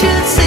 should